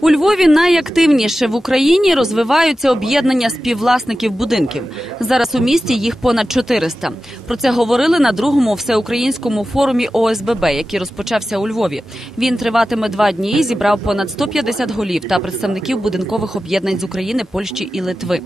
У Львові найактивніше в Україні розвиваються об'єднання співвласників будинків. Зараз у місті їх понад 400. Про це говорили на другому всеукраїнському форумі ОСББ, який розпочався у Львові. Він триватиме два дні. і Зібрав понад 150 голів та представників будинкових об'єднань з України, Польщі і Литви.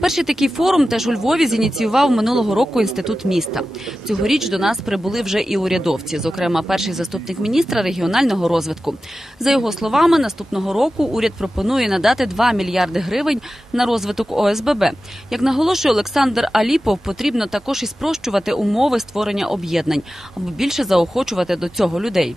Перший такий форум теж у Львові зініціював минулого року інститут міста. Цьогоріч до нас прибули вже і урядовці, зокрема, перший заступник міністра регіонального розвитку. За його словами, наступного року уряд пропонує надати 2 мільярди гривень на розвиток ОСББ. Як наголошує Олександр Аліпов, потрібно також і спрощувати умови створення об'єднань, аби більше заохочувати до цього людей.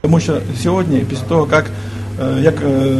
Тому що сьогодні, після того, як, е, як е,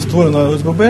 створено ОСББ,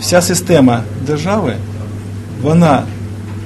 вся система держави вона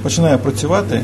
починає працювати,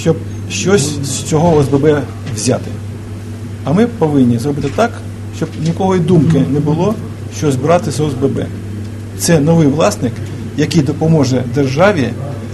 щоб щось з цього ОСББ взяти. А ми повинні зробити так, щоб нікого й думки не було, що збирати з ОСББ. Це новий власник, який допоможе державі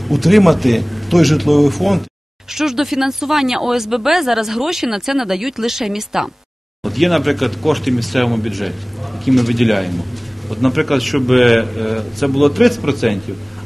утримати той житловий фонд, Що ж до фінансування ОСББ, зараз гроші на це надають лише міста. От є, наприклад, кошти місцевому бюджеті, які ми виділяємо. От, наприклад, щоб е, це було 30%,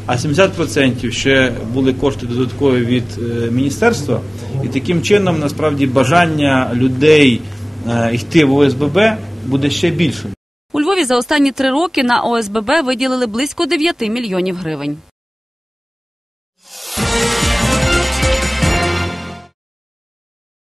а 70% ще були кошти додаткові від е, міністерства, і таким чином насправді бажання людей Е, йти в ОСББ буде ще більшим. У Львові за останні три роки на ОСББ виділили близько 9 мільйонів гривень.